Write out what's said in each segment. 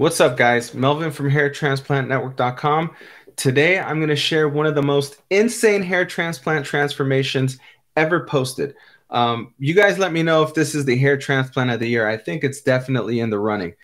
What's up, guys? Melvin from hairtransplantnetwork.com. Today, I'm going to share one of the most insane hair transplant transformations ever posted. Um, you guys let me know if this is the hair transplant of the year. I think it's definitely in the running.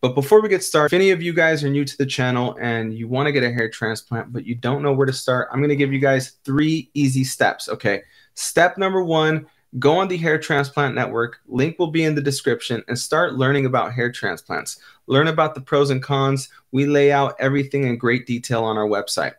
But before we get started, if any of you guys are new to the channel and you want to get a hair transplant, but you don't know where to start, I'm going to give you guys three easy steps. Okay. Step number one Go on the Hair Transplant Network. Link will be in the description and start learning about hair transplants. Learn about the pros and cons. We lay out everything in great detail on our website.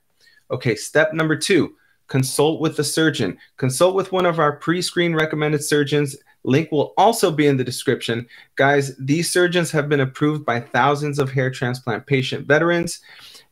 Okay, step number two consult with the surgeon. Consult with one of our pre screen recommended surgeons. Link will also be in the description. Guys, these surgeons have been approved by thousands of hair transplant patient veterans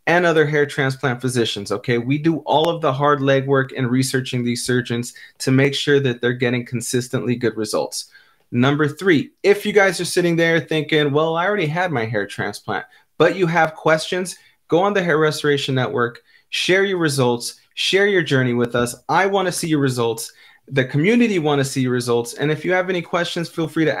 and other hair transplant physicians. Okay, we do all of the hard legwork in researching these surgeons to make sure that they're getting consistently good results. Number three, if you guys are sitting there thinking, well, I already had my hair transplant, but you have questions, go on the Hair Restoration Network, share your results, share your journey with us. I want to see your results. The community want to see your results. And if you have any questions, feel free to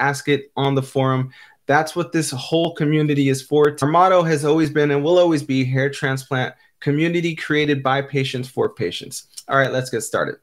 ask it on the forum. That's what this whole community is for. Our motto has always been and will always be hair transplant community created by patients for patients. All right, let's get started.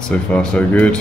So far, so good.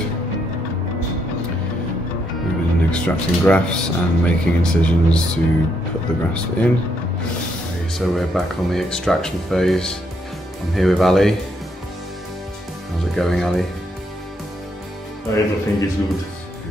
We've been extracting grafts and making incisions to put the grafts in. Okay, so we're back on the extraction phase. I'm here with Ali. How's it going, Ali? Everything is good.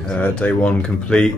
Uh, day one complete.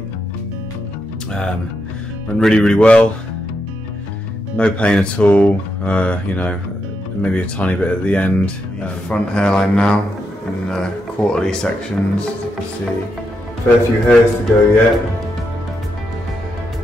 Um, went really, really well. No pain at all. Uh, you know, maybe a tiny bit at the end. Um, Front hairline now in uh, quarterly sections, as you can see. Fair few hairs to go yet.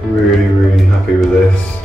Really, really happy with this.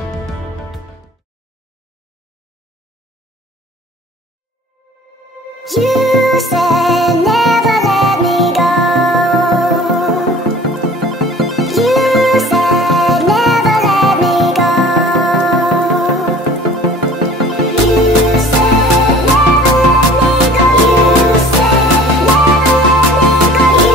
You said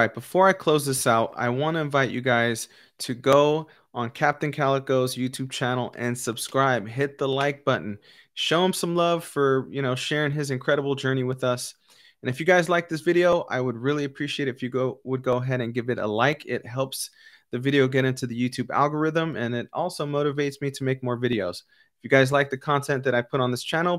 right, before I close this out, I want to invite you guys to go on Captain Calico's YouTube channel and subscribe. Hit the like button. Show him some love for, you know, sharing his incredible journey with us. And if you guys like this video, I would really appreciate if you go would go ahead and give it a like. It helps the video get into the YouTube algorithm and it also motivates me to make more videos. If you guys like the content that I put on this channel,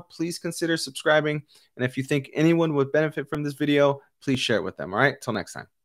please consider subscribing. And if you think anyone would benefit from this video, please share it with them. All right, till next time.